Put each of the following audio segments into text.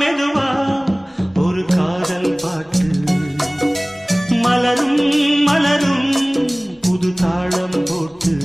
மெதுவா ஒரு காதல் பாட்டு. மலரும் மலரும் புது தாளம் போட்டு.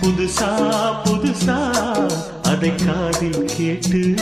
புதுசா புதுசா அதை காதில் கேட்டு.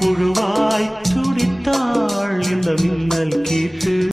புழுவாய் துடித்தாள் இந்த மின்னல் கேட்டு.